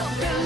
something